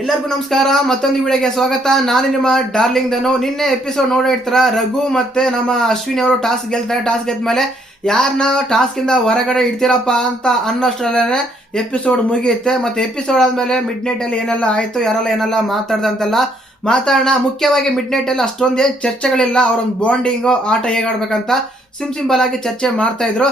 ಎಲ್ಲರಿಗೂ ನಮಸ್ಕಾರ, ಮತ್ತೊಂದು ವಿಡಿಯೋಗೆ ಸ್ವಾಗತ. ನಾನು ನಿಮ್ಮ ಡಾರ್ಲಿಂಗ್ ದನು ನಿನ್ನೆ ಎಪಿಸೋಡ್ ನೋಡೋ ಇರ್ತಾರ? ರಘು ಮತ್ತೆ ನಮ್ಮ ಅಶ್ವಿನಿ ಅವರು ಟಾಸ್ಕ್ ಗೆಲ್ತಾರೆ, ಟಾಸ್ಕ್ ಗೆದ್ಮೇಲೆ ಯಾರನ್ನ ಟಾಸ್ಕ್ ಇಂದ ಹೊರಗಡೆ ಇಡ್ತೀರಪ್ಪ ಅಂತ ಅನ್ನೋಷ್ಟರಲ್ಲೇ ಎಪಿಸೋಡ್ ಮುಗಿಯುತ್ತೆ. ಮತ್ತೆ ಎಪಿಸೋಡ್ ಆದ್ಮೇಲೆ ಮಿಡ್ ನೈಟ್ ಅಲ್ಲಿ ಏನೆಲ್ಲ ಆಯ್ತು, ಯಾರೆಲ್ಲ ಏನೆಲ್ಲ ಮಾತಾಡ್ದಂತೆಲ್ಲ ಮಾತಾಡೋಣ. ಮುಖ್ಯವಾಗಿ ಮಿಡ್ ನೈಟ್ ಎಲ್ಲ ಅಷ್ಟೊಂದೇನು ಚರ್ಚೆಗಳಿಲ್ಲ. ಅವರೊಂದು ಬಾಂಡಿಂಗು ಆಟ ಹೇಗೆ ಆಡ್ಬೇಕಂತ ಸಿಮ್ ಸಿಂಪಲ್ ಆಗಿ ಚರ್ಚೆ ಮಾಡ್ತಾ ಇದ್ರು.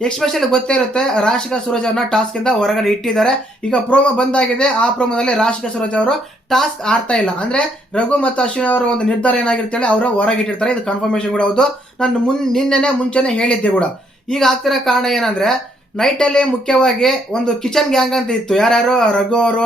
ಎಕ್ಸ್ಪೆಷಲಿ ಗೊತ್ತೇ ಇರುತ್ತೆ, ರಾಶಿಕಾ ಸೂರಜ್ ಅವ್ರನ್ನ ಟಾಸ್ಕ್ ಇಂದ ಹೊರಗಡೆ ಇಟ್ಟಿದ್ದಾರೆ. ಈಗ ಪ್ರೋಮೋ ಬಂದಾಗಿದೆ. ಆ ಪ್ರೋಮೋದಲ್ಲಿ ರಾಶಿಕಾ ಸೂರಜ್ ಅವರು ಟಾಸ್ಕ್ ಆಡ್ತಾ ಇಲ್ಲ. ಅಂದ್ರೆ ರಘು ಮತ್ತು ಅಶ್ವಿನ್ ಅವರು ಒಂದು ನಿರ್ಧಾರ ಏನಾಗಿರ್ತೇಳಿ ಅವರು ಹೊರಗಿಟ್ಟಿರ್ತಾರೆ ಇದು ಕನ್ಫರ್ಮೇಶನ್ ಕೂಡ ಹೌದು. ನಾನು ಮುನ್ ನಿನ್ನೆನೆ ಮುಂಚೆನೆ ಹೇಳಿದ್ದೆ ಕೂಡ. ಈಗ ಆಗ್ತಿರೋ ಕಾರಣ ಏನಂದ್ರೆ ನೈಟ್ ಅಲ್ಲಿ ಮುಖ್ಯವಾಗಿ ಒಂದು ಕಿಚನ್ ಗ್ಯಾಂಗ್ ಅಂತ ಇತ್ತು. ಯಾರ್ಯಾರು? ರಘು ಅವರು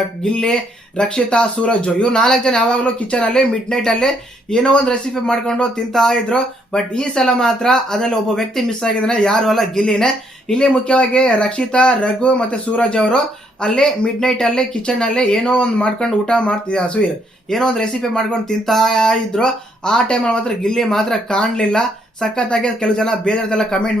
ಗಿಲ್ಲಿ, ರಕ್ಷಿತಾ, ಸೂರಜ್ ಇವ್ರು ನಾಲ್ಕು ಜನ ಯಾವಾಗಲೂ ಕಿಚನ್ ಅಲ್ಲಿ ಮಿಡ್ ನೈಟ್ ಅಲ್ಲಿ ಏನೋ ಒಂದು ರೆಸಿಪಿ ಮಾಡ್ಕೊಂಡು ತಿಂತಾ ಇದ್ರು. ಬಟ್ ಈ ಸಲ ಮಾತ್ರ ಅದರಲ್ಲಿ ಒಬ್ಬ ವ್ಯಕ್ತಿ ಮಿಸ್ ಆಗಿದ್ದಾನೆ. ಯಾರು ಅಲ್ಲ, ಗಿಲ್ಲಿನೇ. ಇಲ್ಲಿ ಮುಖ್ಯವಾಗಿ ರಕ್ಷಿತಾ, ರಘು ಮತ್ತೆ ಸೂರಜ್ ಅವರು ಅಲ್ಲಿ ಮಿಡ್ ನೈಟ್ ಅಲ್ಲಿ ಕಿಚನ್ ಅಲ್ಲಿ ಏನೋ ಒಂದು ಮಾಡ್ಕೊಂಡು ಊಟ ಮಾಡ್ತಿದ್ದ ಸುಯ್ ಏನೋ ಒಂದು ರೆಸಿಪಿ ಮಾಡ್ಕೊಂಡು ತಿಂತಾ ಇದ್ರು. ಆ ಟೈಮಲ್ಲಿ ಮಾತ್ರ ಗಿಲ್ಲಿ ಮಾತ್ರ ಕಾಣಲಿಲ್ಲ. ಸಖತ್ತಾಗಿ ಕೆಲವು ಜನ ಬೇಜಾರದೆಲ್ಲ ಕಮೆಂಟ್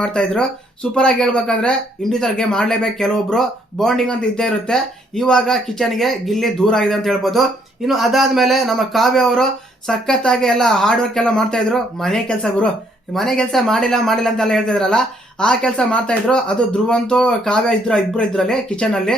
ಮಾಡ್ತಾ ಇದ್ರು. ಸೂಪರ್ ಆಗಿ ಹೇಳ್ಬೇಕಂದ್ರೆ ಇಂಡಿವಿಜುವಲ್ ಗೇಮ್ ಆಡ್ಲೇಬೇಕು ಕೆಲವೊಬ್ರು. ಬಾಂಡಿಂಗ್ ಅಂತ ಇದ್ದೇ ಇರುತ್ತೆ. ಇವಾಗ ಕಿಚನ್ಗೆ ಗಿಲ್ಲಿ ದೂರ ಆಗಿದೆ ಅಂತ ಹೇಳ್ಬೋದು. ಇನ್ನು ಅದಾದ್ಮೇಲೆ ನಮ್ಮ ಕಾವ್ಯ ಅವರು ಸಖತ್ತಾಗಿ ಎಲ್ಲ ಹಾರ್ಡ್ ವರ್ಕ್ ಎಲ್ಲ ಮಾಡ್ತಾ ಇದ್ರು. ಮನೆ ಕೆಲಸ ಗುರು. ಮನೆ ಕೆಲಸ ಮಾಡಿಲ್ಲ ಮಾಡಿಲ್ಲ ಅಂತೆಲ್ಲ ಹೇಳ್ತಾ ಇದ್ರಲ್ಲ, ಆ ಕೆಲಸ ಮಾಡ್ತಾ ಇದ್ರು. ಅದು ಧ್ರುವಂತು ಕಾವ್ಯ ಇದ್ರು, ಇಬ್ರು ಇದ್ರಲ್ಲಿ ಕಿಚನ್ ಅಲ್ಲಿ.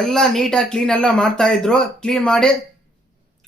ಎಲ್ಲ ನೀಟಾಗಿ ಕ್ಲೀನ್ ಎಲ್ಲ ಮಾಡ್ತಾ ಇದ್ರು. ಕ್ಲೀನ್ ಮಾಡಿ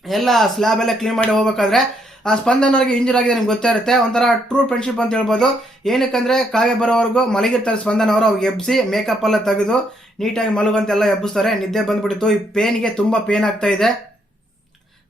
ಎಲ್ಲ ಸ್ಲ್ಯಾಬ್ ಎಲ್ಲ ಕ್ಲೀನ್ ಮಾಡಿ ಹೋಗ್ಬೇಕಾದ್ರೆ ಆ ಸ್ಪಂದನ್ ಅವ್ರಿಗೆ ಇಂಜರ್ ಆಗಿದೆ ನಿಮ್ಗೆ ಗೊತ್ತೇ ಇರುತ್ತೆ. ಒಂಥರ ಟ್ರೂ ಫ್ರೆಂಡ್ಶಿಪ್ ಅಂತ ಹೇಳ್ಬೋದು. ಏನಕ್ಕಂದ್ರೆ ಕಾವ್ಯ ಬರೋವರೆಗೂ ಮಲಗಿರ್ತಾರೆ ಸ್ಪಂದನ ಅವರು. ಅವ್ರಿಗೆ ಎಬ್ಸಿ ಮೇಕಪ್ ಎಲ್ಲ ತೆಗೆದು ನೀಟಾಗಿ ಮಲಗಂತೆಲ್ಲ ಎಬ್ಬಿಸ್ತಾರೆ. ನಿದ್ದೆ ಬಂದ್ಬಿಟ್ಟಿತ್ತು. ಈ ಪೇನ್ಗೆ ತುಂಬಾ ಪೇನ್ ಆಗ್ತಾ ಇದೆ.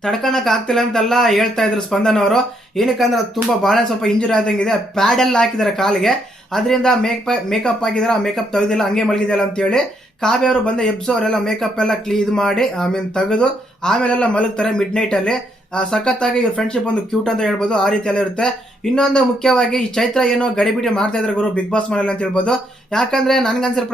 ತಡ್ಕೊಳಕ್ ಆಗ್ತಿಲ್ಲ ಅಂತೆಲ್ಲ ಹೇಳ್ತಾ ಇದ್ರು ಸ್ಪಂದನ ಅವರು. ಏನಕ್ಕಂದ್ರೆ ತುಂಬಾ ಬಹಳ ಸ್ವಲ್ಪ ಇಂಜುರಿ ಆದಂಗಿದೆ ಪ್ಯಾಡ್ ಎಲ್ಲ ಹಾಕಿದ್ದಾರೆ ಕಾಲಿಗೆ. ಅದರಿಂದ ಮೇಕಪ್ ಮೇಕಪ್ ಹಾಕಿದಾರೆ. ಆ ಮೇಕಪ್ ತೆಗೆದಿಲ್ಲ ಹಂಗೆ ಮಲಗಿದೆಯಲ್ಲ ಅಂತೇಳಿ ಕಾವ್ಯ ಅವರು ಬಂದ ಎಬ್ಸು ಅವರೆಲ್ಲ ಮೇಕಪ್ ಎಲ್ಲ ಕ್ಲೀನ್ ಮಾಡಿ ಐ ಮೀನ್ ತೆಗೆದು ಆಮೇಲೆಲ್ಲ ಮಲಗ್ತಾರೆ ಮಿಡ್ ನೈಟ್ ಅಲ್ಲಿ. ಆ, ಸಖತ್ತಾಗಿ ಇವ್ರ ಫ್ರೆಂಡ್ಶಿಪ್ ಒಂದು ಕ್ಯೂಟ್ ಅಂತ ಹೇಳ್ಬೋದು, ಆ ರೀತಿಯಲ್ಲಿ ಇರುತ್ತೆ. ಇನ್ನೊಂದು ಮುಖ್ಯವಾಗಿ ಈ ಚೈತ್ರ ಏನೋ ಗಡಿಬಿಡಿ ಮಾಡ್ತಾ ಇದ್ರೆ ಗುರು ಬಿಗ್ ಬಾಸ್ ಮನೇಲಿ ಅಂತ ಹೇಳ್ಬೋದು. ಯಾಕಂದ್ರೆ ನನ್ಗನ್ಸಿರೋ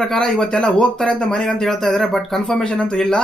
ಪ್ರಕಾರ ಇವತ್ತೆಲ್ಲ ಹೋಗ್ತಾರೆ ಅಂತ ಮನೆಗೆ ಅಂತ ಹೇಳ್ತಾ ಇದ್ದಾರೆ ಬಟ್ ಕನ್ಫರ್ಮೇಶನ್ ಅಂತೂ ಇಲ್ಲ.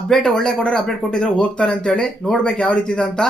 ಅಪ್ಡೇಟ್ ಒಳ್ಳೆ ಕೊಡೋರು ಅಪ್ಡೇಟ್ ಕೊಟ್ಟಿದ್ರು, ಹೋಗ್ತಾರೆ ಅಂತೇಳಿ ನೋಡ್ಬೇಕು ಯಾವ ರೀತಿ ಇದೆ ಅಂತ.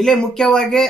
ಇಲ್ಲಿ ಮುಖ್ಯವಾಗಿ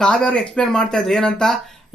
ಕಾವ್ಯ ಎಕ್ಸ್ಪ್ಲೇನ್ ಮಾಡ್ತಾ ಇದ್ರು ಏನಂತ,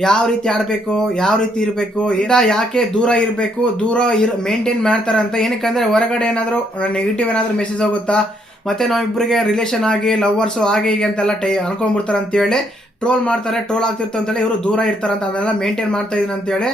ಯಾವ ರೀತಿ ಆಡಬೇಕು, ಯಾವ ರೀತಿ ಇರಬೇಕು ಇದ ಯಾಕೆ ದೂರ ಇರಬೇಕು, ದೂರ ಇರ್ ಮೇಂಟೈನ್ ಮಾಡ್ತಾರೆ ಅಂತ. ಏನಕ್ಕೆ ಅಂದ್ರೆ ಹೊರಗಡೆ ಏನಾದರೂ ನೆಗೆಟಿವ್ ಏನಾದರೂ ಮೆಸೇಜ್ ಹೋಗುತ್ತಾ ಮತ್ತೆ ನಾವಿಬ್ಬರಿಗೆ ರಿಲೇಷನ್ ಆಗಿ ಲವರ್ಸು ಹಾಗೆ ಹೀಗೆ ಅಂತೆಲ್ಲ ಟೈ, ಅನ್ಕೊಂಡ್ಬಿಡ್ತಾರೆ ಅಂತೇಳಿ ಟ್ರೋಲ್ ಮಾಡ್ತಾರೆ ಟ್ರೋಲ್ ಆಗ್ತಿರ್ತಾರೆ ಅಂತೇಳಿ ಇವರು ದೂರ ಇರ್ತಾರೆ ಅಂತ ಅದನ್ನೆಲ್ಲ ಮೇಂಟೈನ್ ಮಾಡ್ತಾ ಇದೀನಿ ಅಂತೇಳಿ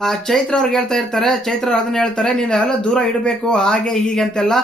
ಆ ಚೈತ್ರ ಅವ್ರಿಗೆ ಹೇಳ್ತಾ ಇರ್ತಾರೆ, ಚೈತ್ರ ಅದನ್ನ ಹೇಳ್ತಾರೆ, ನೀನು ಎಲ್ಲ ದೂರ ಇಡಬೇಕು, ಹಾಗೆ ಹೀಗೆ ಅಂತೆಲ್ಲ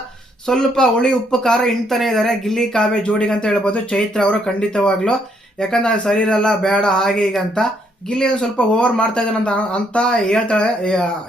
ಸ್ವಲ್ಪ ಹುಳಿ, ಉಪ್ಪು, ಖಾರ ಹಿಂಡ್ತಾನೆ ಇದ್ದಾರೆ ಗಿಲ್ಲಿ ಕಾವ್ಯ ಜೋಡಿಗೆ ಅಂತ ಹೇಳ್ಬೋದು, ಚೈತ್ರ ಅವರು ಖಂಡಿತವಾಗ್ಲು, ಯಾಕಂದ್ರೆ ಅದು ಸರಿ ಇರಲ್ಲ, ಬೇಡ, ಹಾಗೆ ಹೀಗೆ ಅಂತ. ಗಿಲ್ಲಿ ಸ್ವಲ್ಪ ಓವರ್ ಮಾಡ್ತಾ ಇದ್ದಾನೆ ಅಂತ ಅಂತ ಹೇಳ್ತಾರೆ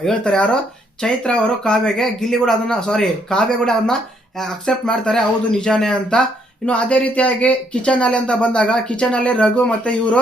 ಹೇಳ್ತಾರೆ ಯಾರು, ಚೈತ್ರ ಅವರು ಕಾವ್ಯಗೆ, ಗಿಲ್ಲಿ ಕೂಡ ಅದನ್ನ ಸಾರಿ ಕಾವ್ಯ ಕೂಡ ಅದನ್ನ ಅಕ್ಸೆಪ್ಟ್ ಮಾಡ್ತಾರೆ, ಹೌದು ನಿಜಾನೇ ಅಂತ. ಇನ್ನು ಅದೇ ರೀತಿಯಾಗಿ ಕಿಚನ್ ಅಲ್ಲಿ ಅಂತ ಬಂದಾಗ ಕಿಚನ್ ಅಲ್ಲಿ ರಘು ಮತ್ತೆ ಇವರು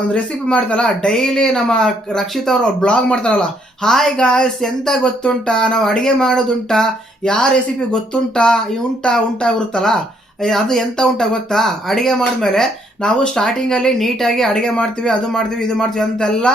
ಒಂದು ರೆಸಿಪಿ ಮಾಡ್ತಾರಲ್ಲ ಡೈಲಿ ನಮ್ಮ ರಕ್ಷಿತ್ ಅವರು ಬ್ಲಾಗ್ ಮಾಡ್ತಾರಲ್ಲ ಹಾಯ್ ಗಾಯ್ಸ್ ಎಂತ ಗೊತ್ತುಂಟಾ? ನಾವು ಅಡಿಗೆ ಮಾಡೋದುಂಟಾ? ಯಾವ ರೆಸಿಪಿ ಗೊತ್ತುಂಟಾ? ಈ ಉಂಟಾ ಉಂಟಾ ಬರುತ್ತಲ್ಲ ಅದು ಎಂತ ಉಂಟಾ ಗೊತ್ತಾ? ಅಡಿಗೆ ಮಾಡಿದ್ಮೇಲೆ ನಾವು ಸ್ಟಾರ್ಟಿಂಗ್ ಅಲ್ಲಿ ನೀಟಾಗಿ ಅಡಿಗೆ ಮಾಡ್ತೀವಿ, ಅದು ಮಾಡ್ತೀವಿ, ಇದು ಮಾಡ್ತೀವಿ ಅಂತೆಲ್ಲ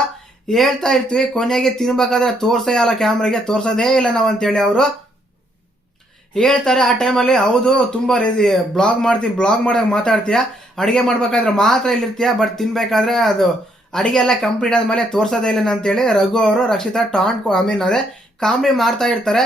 ಹೇಳ್ತಾ ಇರ್ತೀವಿ. ಕೊನೆಗೆ ತಿನ್ಬೇಕಾದ್ರೆ ತೋರ್ಸೇ ಅಲ್ಲ ಕ್ಯಾಮ್ರಾಗೆ ತೋರ್ಸೋದೇ ಇಲ್ಲ ನಾವು ಅಂತೇಳಿ ಅವರು. ಹೇಳ್ತಾರೆ ಆ ಟೈಮಲ್ಲಿ ಹೌದು, ತುಂಬ ಬ್ಲಾಗ್ ಮಾಡ್ತೀನಿ ಬ್ಲಾಗ್ ಮಾಡೋಕೆ ಮಾತಾಡ್ತೀಯ? ಅಡುಗೆ ಮಾಡ್ಬೇಕಾದ್ರೆ ಮಾತ್ರ ಇಲ್ಲಿರ್ತೀಯ? ಬಟ್ ತಿನ್ಬೇಕಾದ್ರೆ ಅದು ಅಡುಗೆ ಎಲ್ಲ ಕಂಪ್ಲೀಟ್ ಆದ್ಮೇಲೆ ತೋರ್ಸೋದೇ ಇಲ್ಲ ಅಂತೇಳಿ ರಘು ಅವರು, ರಕ್ಷಿತಾ ಟಾಂಟ್ ಐ ಮೀನ್ ಅದೇ ಕಾಮಿಡಿ ಮಾಡ್ತಾ ಇರ್ತಾರೆ.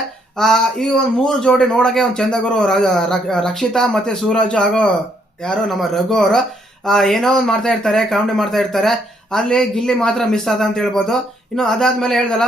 ಈ ಒಂದು ಮೂರು ಜೋಡಿ ನೋಡೋಕೆ ಒಂದು ಚಂದ ಗುರು ರ- ರ- ರಕ್ಷಿತಾ ಮತ್ತು ಸೂರಜ್ ಹಾಗೂ ಯಾರು ನಮ್ಮ ರಘು ಅವರು ಏನೋ ಒಂದು ಮಾಡ್ತಾ ಇರ್ತಾರೆ ಕಾಮಿಡಿ ಮಾಡ್ತಾ ಇರ್ತಾರೆ. ಅಲ್ಲಿ ಗಿಲ್ಲಿ ಮಾತ್ರ ಮಿಸ್ ಆದ ಅಂತ ಹೇಳ್ಬೋದು. ಇನ್ನು ಅದಾದ್ಮೇಲೆ ಹೇಳ್ದಲ್ಲ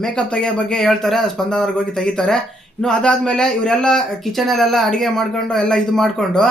ಮೇಕಪ್ ತೆಗಿಯೋ ಬಗ್ಗೆ ಹೇಳ್ತಾರೆ ಸ್ಪಂದನವ್ರಿಗೆ ಹೋಗಿ ತೆಗಿತಾರೆ. ಇನ್ನು ಅದಾದ್ಮೇಲೆ ಇವರೆಲ್ಲ ಕಿಚನಲ್ಲೆಲ್ಲ ಅಡಿಗೆ ಮಾಡ್ಕೊಂಡು ಎಲ್ಲ ಇದು ಮಾಡ್ಕೊಂಡು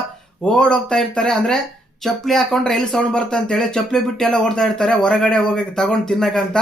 ಓಡ್ ಹೋಗ್ತಾ ಇರ್ತಾರೆ. ಅಂದ್ರೆ ಚಪ್ಪಲಿ ಹಾಕೊಂಡ್ರೆ ಎಲ್ಲಿ ಸೌಂಡ್ ಬರುತ್ತೆ ಅಂತೇಳಿ ಚಪ್ಪಲಿ ಬಿಟ್ಟು ಎಲ್ಲ ಓಡ್ತಾ ಇರ್ತಾರೆ. ಹೊರಗಡೆ ಹೋಗಿ ತಗೊಂಡು ತಿನ್ನಕಂತ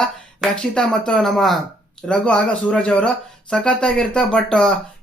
ರಕ್ಷಿತಾ ಮತ್ತು ನಮ್ಮ ರಘು ಆಗ ಸೂರಜ್ ಅವರು ಸಖತ್ತಾಗಿರುತ್ತೆ. ಬಟ್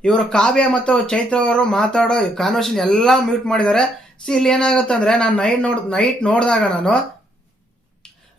ಇವರು ಕಾವ್ಯ ಮತ್ತು ಚೈತ್ರ ಅವರು ಮಾತಾಡೋ ಕಾನ್ವರ್ಷನ್ ಎಲ್ಲ ಮ್ಯೂಟ್ ಮಾಡಿದ್ದಾರೆ. ಸಿ ಇಲ್ಲಿ ಏನಾಗುತ್ತೆ ಅಂದ್ರೆ ನಾನು ನೈಟ್ ನೋಡ್ ನೈಟ್ ನೋಡಿದಾಗ ನಾನು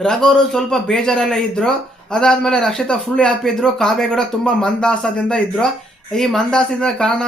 ರಘು ಅವರು ಸ್ವಲ್ಪ ಬೇಜಾರಲ್ಲೇ ಇದ್ರು. ಅದಾದ್ಮೇಲೆ ರಕ್ಷಿತಾ ಫುಲ್ ಹ್ಯಾಪಿ ಇದ್ರು. ಕಾವ್ಯ ಕೂಡ ತುಂಬಾ ಮಂದಾಸದಿಂದ ಇದ್ರು. ಈ ಮಂದಾಸಿಂದ ಕಾರಣ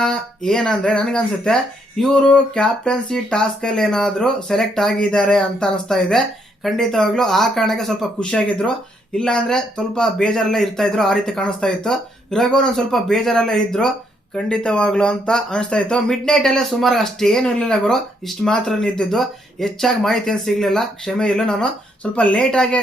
ಏನಂದ್ರೆ ನನಗನ್ಸುತ್ತೆ, ಇವರು ಕ್ಯಾಪ್ಟನ್ಸಿ ಟಾಸ್ಕ್ ಅಲ್ಲಿ ಏನಾದ್ರು ಸೆಲೆಕ್ಟ್ ಆಗಿದ್ದಾರೆ ಅಂತ ಅನಿಸ್ತಾ ಇದೆ. ಖಂಡಿತವಾಗ್ಲೂ ಆ ಕಾರಣಕ್ಕೆ ಸ್ವಲ್ಪ ಖುಷಿಯಾಗಿದ್ರು. ಇಲ್ಲ ಅಂದ್ರೆ ಸ್ವಲ್ಪ ಬೇಜಾರಲ್ಲೇ ಇರ್ತಾ ಇದ್ರು, ಆ ರೀತಿ ಕಾಣಿಸ್ತಾ ಇತ್ತು. ರಘುವರು ಸ್ವಲ್ಪ ಬೇಜಾರಲ್ಲೇ ಇದ್ರು, ಖಂಡಿತವಾಗ್ಲು ಅಂತ ಅನಿಸ್ತಾ ಇತ್ತು. ಮಿಡ್ ನೈಟ್ ಅಲ್ಲೇ ಸುಮಾರು ಅಷ್ಟೇನು ಇರಲಿಲ್ಲ ಗುರು, ಇಷ್ಟು ಮಾತ್ರ ನಿಂತಿದ್ದು. ಹೆಚ್ಚಾಗಿ ಮಾಹಿತಿ ಸಿಗ್ಲಿಲ್ಲ, ಕ್ಷಮೆ ಇಲ್ಲ ನಾನು. ಸ್ವಲ್ಪ ಲೇಟಾಗಿ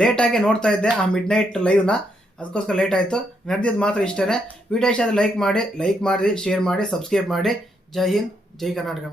ಲೇಟಾಗಿ ನೋಡ್ತಾ ಇದ್ದೆ ಆ ಮಿಡ್ ನೈಟ್ ಲೈವ್ನ ಅದಕ್ಕೋಸ್ಕರ ಲೇಟ್ ಆಯಿತು. ನಡೆದಿದ್ದು ಮಾತ್ರ ಇಷ್ಟೇ ವಿಡಿಯೋ ಇಷ್ಟ ಲೈಕ್ ಮಾಡಿ ಲೈಕ್ ಮಾಡಿ ಶೇರ್ ಮಾಡಿ ಸಬ್ಸ್ಕ್ರೈಬ್ ಮಾಡಿ. ಜೈ ಹಿಂದ್, ಜೈ ಕರ್ನಾಟಕ.